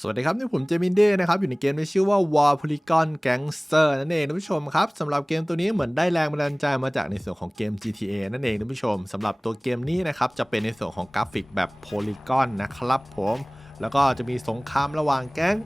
สวัสดีครับ นี่ผมเจมินเด้นะครับ อยู่ในเกมที่ชื่อว่า War Polygon Gangster นั่นเองท่านผู้ชมครับสำหรับเกมตัวนี้เหมือนได้แรงบันดาลใจมาจากในส่วนของเกม GTA นั่นเองท่านผู้ชมสำหรับตัวเกมนี้นะครับ จะเป็นในส่วนของกราฟิกแบบโพลีกอนนะครับผม แล้วก็จะมีสงครามระหว่างแก๊ง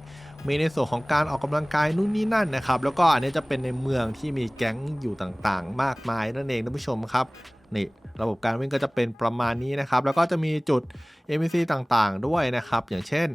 มีในส่วนของการออกกำลังกายนู่นนี่นั่นนะครับ แล้วก็อันนี้จะเป็นในเมืองที่มีแก๊งอยู่ต่างๆ มากมายนั่นเองท่านผู้ชมครับ นี่ระบบการวิ่งก็จะเป็นประมาณนี้นะครับ แล้วก็จะมีจุด NPC ต่างๆ ด้วยนะครับ อย่างเช่น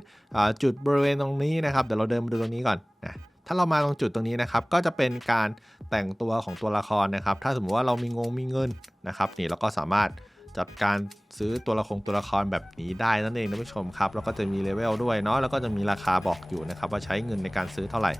จุดบริเวณตรงนี้นะครับ เดี๋ยวเราเดินมาดูตรงนี้ก่อนนะถ้าเรามาตรงจุดตรงนี้นะครับ ก็จะเป็นการแต่งตัวของตัวละครนะครับ ถ้าสมมติว่าเรามีงงมีเงินนะครับ นี่เราก็สามารถจัดการซื้อตัวละครตัวละครแบบนี้ได้นั่นเองท่านผู้ชมครับ แล้วก็จะมีเลเวลด้วยเนาะ แล้วก็จะมีราคาบอกอยู่นะครับ ว่าใช้เงินในการซื้อเท่าไหร่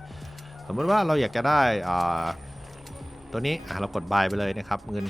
สมมติว่าเราอยากจะได้ตัวนี้เรากดบายไปเลยนะครับ เงิน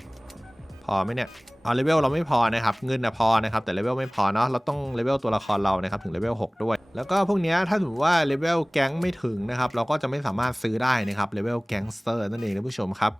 พอไหมเนี่ยเอาเลเวลเราไม่พอนะครับเงินนะพอนะครับแต่เลเวลไม่พอเนาะเราต้องเลเวลตัวละครเรานะครับถึงเลเวล6ด้วย แล้วก็พวกนี้ถ้าสมมติว่าเลเวลแก๊งไม่ถึงนะครับเราก็จะไม่สามารถซื้อได้นะครับเลเวลแก๊งสเตอร์นั่นเองท่านผู้ชมครับ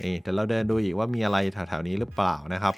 นี่เดี๋ยวเราเดินดูอีกว่ามีอะไรแถวๆนี้หรือเปล่านะครับ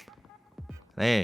นี่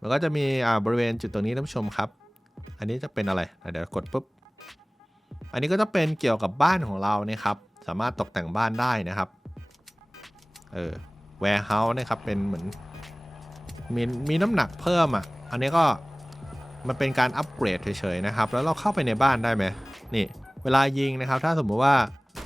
มันก็จะมีอ่าบริเวณจุดตรงนี้ท่านผู้ชมครับ อันนี้จะเป็นอะไรเดี๋ยวกดปุ๊บอันนี้ก็จะเป็นเกี่ยวกับบ้านของเรานะครับ สามารถตกแต่งบ้านได้นะครับเออ warehouse นะครับ เป็นเหมือนมีมีน้ำหนักเพิ่มอะ อันนี้ก็มันเป็นการอัปเกรดเฉยๆนะครับ แล้วเราเข้าไปในบ้านได้ไหมนี่ เวลายิงนะครับ ถ้าสมมุติว่า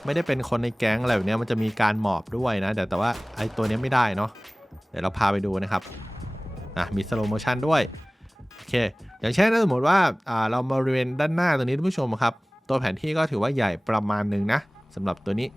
ไม่ได้เป็นคนในแก๊งอะไรแบบนี้มันจะมีการหมอบด้วยนะ แต่แต่ว่าไอ้ตัวนี้ไม่ได้เนาะ เดี๋ยวเราพาไปดูนะครับ อะ มีสโลโมชันด้วย โอเค อย่างเช่นถ้าสมมติว่า อ่า เรามาบริเวณด้านหน้าตัวนี้ท่านผู้ชมครับ ตัวแผนที่ก็ถือว่าใหญ่ประมาณหนึ่งนะสำหรับตัวนี้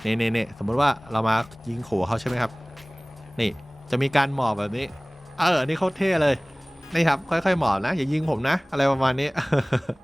เน่เน่เน่สมมติว่าเรามายิงขู่เขาใช่ไหมครับ นี่จะมีการหมอบแบบนี้ เออนี่เขาเท่เลยนี่ครับค่อยๆหมอบนะอย่ายิงผมนะ อะไรประมาณนี้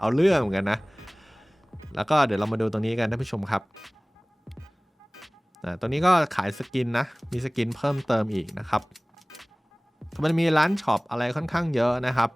เอาเรื่องเหมือนกันนะ แล้วก็เดี๋ยวเรามาดูตรงนี้กันท่านผู้ชมครับตรงนี้ก็ขายสกินนะ มีสกินเพิ่มเติมอีกนะครับ มันมีร้านช็อปอะไรค่อนข้างเยอะนะครับ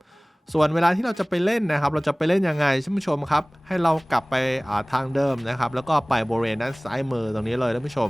ส่วนเวลาที่เราจะไปเล่นนะครับ เราจะไปเล่นยังไงท่านผู้ชมครับ ให้เรากลับไปาทางเดิมนะครับ แล้วก็ไปบริเวณด้านซ้ายมือตรงนี้เลยท่านผู้ชม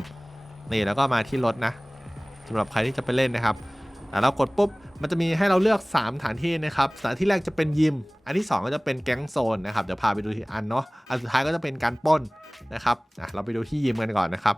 นี่แล้วก็มาที่รถนะสำหรับใครที่จะไปเล่นนะครับอ่เรากดปุ๊บ มันจะมีให้เราเลือก 3 สถานที่นะครับ สถานที่แรกจะเป็นยิม อันที่ 2 ก็จะเป็นแก๊งโซนนะครับ เดี๋ยวพาไปดูที่อันเนาะ อันสุดท้ายก็จะเป็นการป้นนะครับอะเราไปดูที่ยิมกันก่อนนะครับ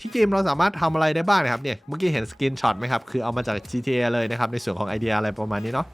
ที่ยิมเราสามารถทำอะไรได้บ้างนะครับ เนี่ย เมื่อกี้เห็นสกินช็อตไหมครับ คือเอามาจาก GTA เลยนะครับ ในส่วนของไอเดียอะไรประมาณนี้เนาะ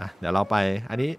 นะเดี๋ยวเราไปอันนี้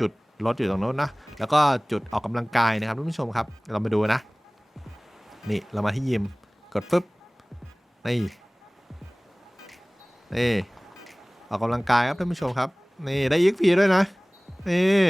จุดรถอยู่ตรงโน้นนะแล้วก็จุดออกกำลังกายนะครับท่านผู้ชมครับ เรามาดูนะ นี่เรามาที่ยิมกดปุ๊บนี่นี่ออกกำลังกายครับท่านผู้ชมครับนี่ได้ EXP ด้วยนะนี่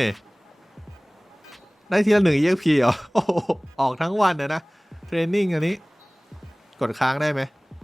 ได้ทีละหนึ่ง EXP เหรอโอ้โหออกทั้งวันเลยนะเทรนนิ่งอันนี้ กดค้างได้ไหม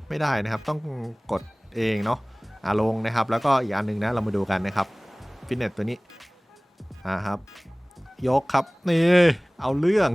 ไม่ได้นะครับ ต้องกดเองเนาะอ่าลงนะครับ แล้วก็อีกอันหนึ่งนะเรามาดูกันนะครับ ฟิตเนสตัวนี้อ่าครับ ยกครับ นี่ เอาเรื่อง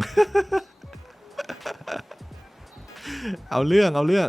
เอาเรื่องเอาเรื่อง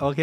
โอเค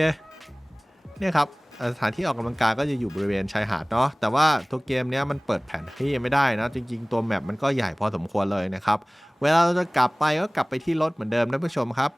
เนี่ยครับสถานที่ออกกำลังกายก็จะอยู่บริเวณชายหาดเนาะแต่ว่าตัวเกมเนี้ยมันเปิดแผนที่ไม่ได้นะ จริง ๆ ตัวแมปมันก็ใหญ่พอสมควรเลยนะครับ เวลาเราจะกลับไปก็กลับไปที่รถเหมือนเดิมนะผู้ชมครับ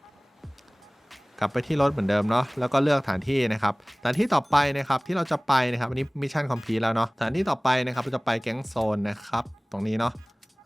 กลับไปที่รถเหมือนเดิมเนาะแล้วก็เลือกสถานที่นะครับสถานที่ต่อไปนะครับที่เราจะไปนะครับอันนี้มิชชั่นคอมพลีแล้วเนาะสถานที่ต่อไปนะครับเราจะไปแก๊งโซนนะครับตรงนี้เนาะ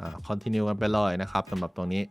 อ่าคอนติเนียกันไปเลยนะครับสำหรับตรงนี้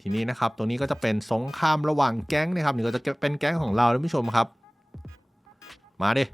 ทีนี้นะครับตรงนี้ก็จะเป็นสงครามระหว่างแก๊งนะครับนี่ก็จะเป็นแก๊งของเราท่านผู้ชมครับ มาดิ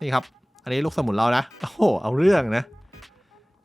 นี่ครับ อันนี้ลูกสมุนเรานะโอ้โหเอาเรื่องนะ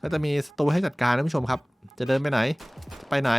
ก็จะมีศัตรูให้จัดการท่านผู้ชมครับ จะเดินไปไหน ไปไหน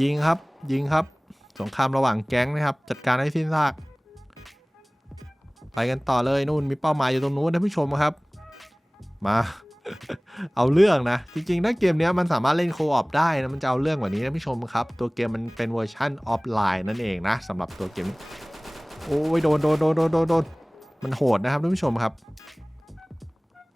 ยิงครับยิงครับ สงครามระหว่างแก๊งนะครับ จัดการให้สิ้นซาก ไปกันต่อเลยนู่นมีเป้าหมายอยู่ตรงนู้นท่านผู้ชมครับ มา เอาเรื่องนะ จริงๆถ้าเกมนี้มันสามารถเล่นโคออปได้นะมันจะเอาเรื่องกว่านี้ท่านผู้ชมครับ ตัวเกมมันเป็นเวอร์ชันออฟไลน์นั่นเองนะสำหรับตัวเกมนี้โอ้ยโดนโดนโดนโดนโดนโดนมันโหดนะครับท่านผู้ชมครับ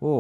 โอ้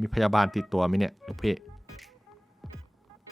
มีพยาบาลติดตัวไหมเนี่ยลูกพี่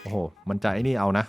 โอ้โห มันจะไอ้นี่เอานะ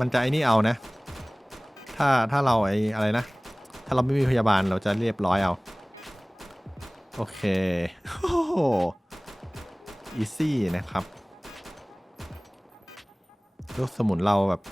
มันจะไอ้นี่เอานะ ถ้าถ้าเราไอ้อะไรนะ ถ้าเราไม่มีพยาบาลเราจะเรียบร้อยเอา โอเคโอ้โหอีซี่นะครับ ลูกสมุนเราแบบ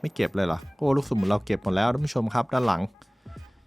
ไม่เก็บเลยเหรอ โอ้ลูกสมุนเราเก็บหมดแล้วท่านผู้ชมครับด้านหลัง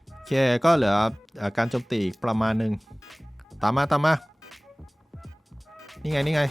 โอเคก็เหลืออการโจมตีอีกประมาณหนึ่งตามมาตามมานี่ไงนี่ไง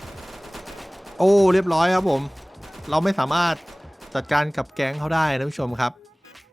โอ้เรียบร้อยครับผม เราไม่สามารถ จัดการกับแก๊งเขาได้นะผู้ชมครับ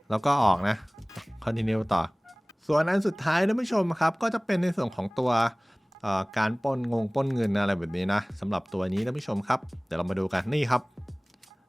แล้วก็ออกนะคอนติเนียต่อ ส่วนอันสุดท้ายนะผู้ชมครับ ก็จะเป็นในส่วนของตัวการป้นงงป้นเงินอะไรแบบนี้นะสำหรับตัวนี้นะผู้ชมครับ เดี๋ยวเรามาดูกันนี่ครับ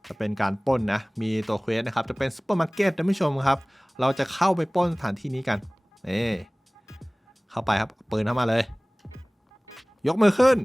จะเป็นการป้นนะ มีตัวเควสนะครับ จะเป็นซูเปอร์มาร์เก็ตนะผู้ชมครับ เราจะเข้าไปป้นสถานที่นี้กันนี่เข้าไปครับเปืนเข้ามาเลย ยกมือขึ้น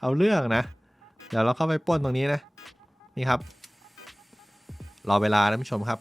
เอาเรื่องนะ เดี๋ยวเราเข้าไปป้นตรงนี้นะ นี่ครับ รอเวลาท่านผู้ชมครับ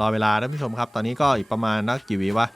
รอเวลาท่านผู้ชมครับ ตอนนี้ก็อีกประมาณนักกี่วิวะ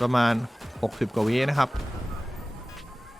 ประมาณ 60 กว่าวินะครับ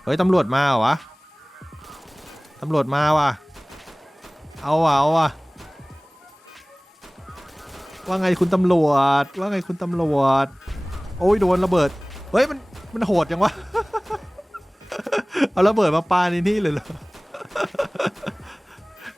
เฮ้ยตำรวจมาเหรอวะตำรวจมาว่ะ เอาว่ะเอาว่ะว่าไงคุณตำรวจ ว่าไงคุณตำรวจ โอ้ยโดนระเบิด เฮ้ยมันมันโหดจังวะ เอาระเบิดมาปาในนี่เลยเหรอ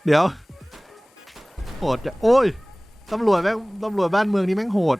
เดี๋ยว โหดจะโอ้ยตำรวจแม่งตำรวจบ้านเมืองนี้แม่งโหด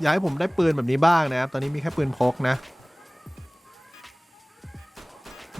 อยากให้ผมได้ปืนแบบนี้บ้างนะครับ ตอนนี้มีแค่ปืนพกนะ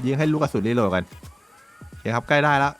ยิงให้ลูกกระสุนรีโหลดกันโอเคครับใกล้ได้แล้ว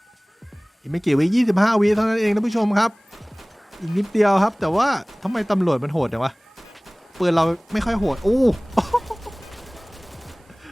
อีกไม่กี่วิยี่สิบห้าวิเท่านั้นเองนะผู้ชมครับ อีกนิดเดียวครับ แต่ว่าทำไมตำรวจมันโหดจังวะปืนเราไม่ค่อยโหดโอ้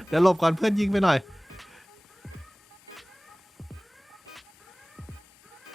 เดี๋ยวหลบก่อนเพื่อนยิงไปหน่อย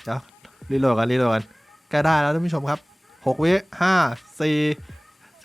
เดี๋ยวรีโหลดกันรีโหลดกันใกล้ได้แล้วท่านผู้ชมครับหกวิห้าสี่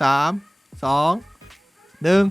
สามสองหนึ่ง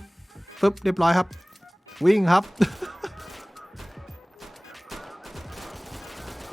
ปึ๊บเรียบร้อยครับ วิ่งครับ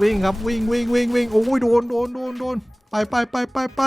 วิ่งครับวิ่งวิ่งวิ่งวิ่งโอ้ยโดนโดนโดนโดนไปไปไปไปไป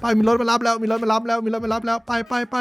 ไปมีรถมารับแล้วมีรถมารับแล้วมีรถมารับแล้วไปไปไป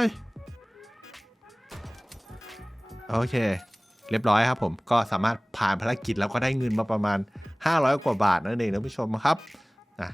โอเค เรียบร้อยครับผมก็สามารถผ่านภารกิจแล้วก็ได้เงินมาประมาณ 500 กว่าบาทนั่นเองท่านผู้ชมครับนะ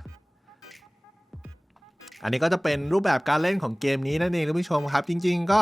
อันนี้ก็จะเป็นรูปแบบการเล่นของเกมนี้นั่นเองท่านผู้ชมครับ จริง ๆ ก็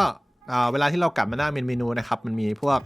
อ่าเวลาที่เรากลับมาหน้าเมนูนะครับมันมีพวก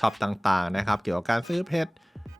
ช็อปต่างๆนะครับ เกี่ยวกับการซื้อเพชร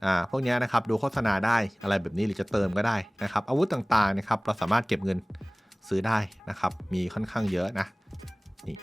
อ่าพวกนี้นะครับดูโฆษณาได้อะไรแบบนี้หรือจะเติมก็ได้นะครับอาวุธต่างๆนะครับเราสามารถเก็บเงินซื้อได้นะครับ มีค่อนข้างเยอะนะนี่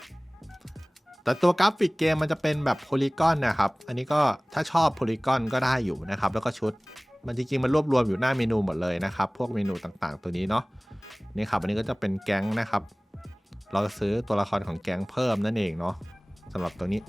แต่ตัวกราฟิกเกมมันจะเป็นแบบโพลีกอนนะครับ อันนี้ก็ถ้าชอบโพลีกอนก็ได้อยู่นะครับ แล้วก็ชุด มันจริงๆมันรวบรวมอยู่หน้าเมนูหมดเลยนะครับ พวกเมนูต่างๆ ตัวนี้เนาะนี่ครับอันนี้ก็จะเป็นแก๊งนะครับ เราจะซื้อตัวละครของแก๊งเพิ่มนั่นเองเนาะสำหรับตัวนี้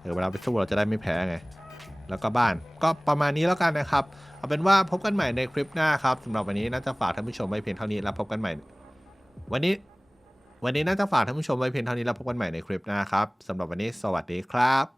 เออเวลาไปสู้เราจะได้ไม่แพ้ไงแล้วก็บ้านก็ประมาณนี้แล้วกันนะครับ เอาเป็นว่าพบกันใหม่ในคลิปหน้าครับสำหรับวันนี้น่าจะฝากท่านผู้ชมไว้เพียงเท่านี้แล้วพบกันใหม่ วันนี้ วันนี้น่าจะฝากท่านผู้ชมไว้เพียงเท่านี้แล้วพบกันใหม่ในคลิปหน้าครับสำหรับวันนี้สวัสดีครับ